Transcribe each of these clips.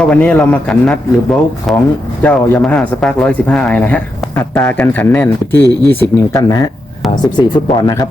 ก็วันนี้เรามาขันนัดหรือโบลของเจ้ายามาฮ่าสปาร์ค115ไอนะฮะ อัตราการขันแน่นอยู่ที่20นิวตันนะฮะอ่า14ฟุตบอลนะครับ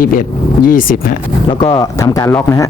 21 20ฮะ แล้วก็ทำการล็อกนะฮะ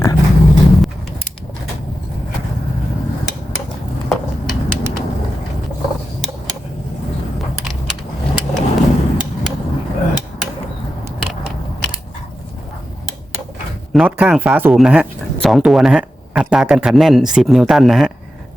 น็อตข้างฝาสูบนะฮะสองตัวนะฮะ อัตราการขันแน่น 10 นิวตันนะฮะ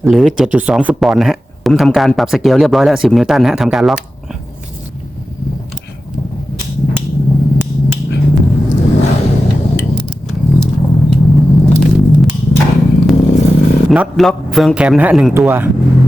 หรือ 7.2 ฟุตบอลนะฮะ ผมทำการปรับสเกลเรียบร้อยแล้ว 10 นิวตันนะฮะทำการล็อก น็อตล็อกเฟืองแคมนะฮะหนึ่งตัว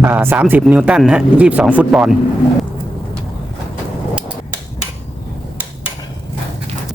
อ่า30นิวตันนะฮะ22ฟุตบอล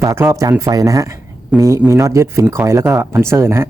ฝาครอบจานไฟนะฮะ มีมีน็อตยึดฝินคอยล์แล้วก็พันเซอร์นะฮะ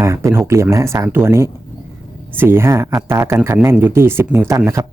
อ่า เป็นหกเหลี่ยมนะฮะสามตัวนี้ สี่ห้าอัตราการขันแน่นอยู่ที่สิบนิวตันนะครับ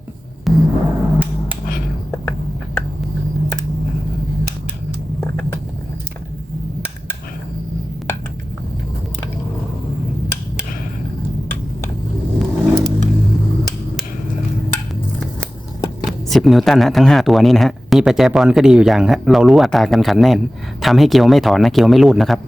สิบนิวตันนะทั้งห้าตัวนี้นะฮะมีปัจจัยปอนก็ดีอยู่อย่างฮะเรารู้อัตราการขันแน่นทำให้เกลียวไม่ถอนนะเกลียวไม่รูดนะครับ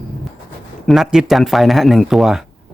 นัดยึดจานไฟนะฮะหนึ่งตัว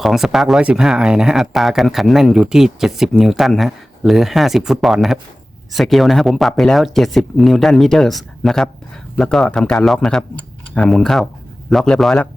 ของสปาร์คร้อยสิบห้าไอนะฮะอัตราการขันแน่นอยู่ที่เจ็ดสิบนิวตันฮะหรือห้าสิบฟุตบอลนะครับสเกลนะครับผมปรับไปแล้วเจ็ดสิบนิวตันมิเตอร์สนะครับ แล้วก็ทำการล็อกนะครับอ่าหมุนเข้าล็อกเรียบร้อยแล้ว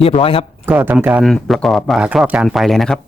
เรียบร้อยครับ ก็ทำการประกอบอครอบจานไฟเลยนะครับ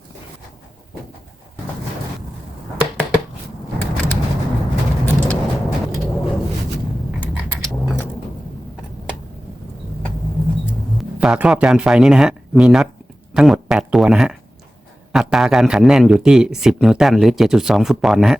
ฝาครอบจานไฟนี้นะฮะ มีน็อตทั้งหมด 8 ตัวนะฮะ อัตราการขันแน่นอยู่ที่ 10 นิวตันหรือ 7.2 ฟุตบอลนะฮะ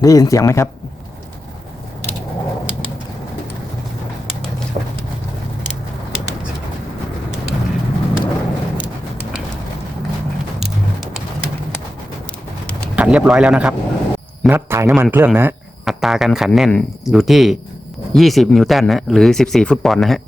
ได้ยินเสียงไหมครับ ขันเรียบร้อยแล้วนะครับ น็อตถ่ายน้ำมันเครื่องนะ อัตราการขันแน่นอยู่ที่ 20 นิวตันนะ หรือ 14 ฟุตบอลนะฮะ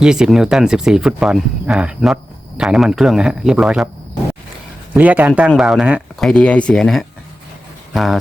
20 นิวตัน 14 ฟุตบอลอ่าน็อตถ่ายน้ำมันเครื่องนะฮะเรียบร้อยครับระยะการตั้งวาล์วนะฮะไอดีไอเสียนะฮะอ่า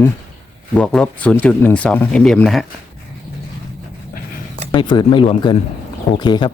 0.10 บวกลบ 0.12 mm นะฮะไม่ฝืดไม่หลวมเกิน โอเคครับ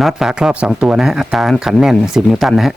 น็อตฝาครอบ 2 ตัวนะฮะอัตราขันแน่น 10 นิวตันนะฮะ